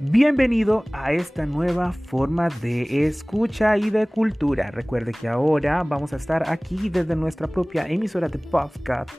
Bienvenido a esta nueva forma de escucha y de cultura. Recuerde que ahora vamos a estar aquí desde nuestra propia emisora de podcast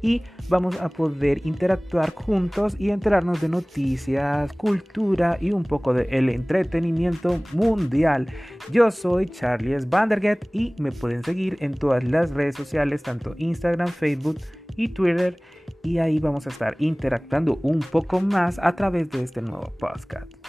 y vamos a poder interactuar juntos y enterarnos de noticias, cultura y un poco del el entretenimiento mundial. Yo soy Charles Vanderget y me pueden seguir en todas las redes sociales, tanto Instagram, Facebook y Twitter. Y ahí vamos a estar interactuando un poco más a través de este nuevo podcast.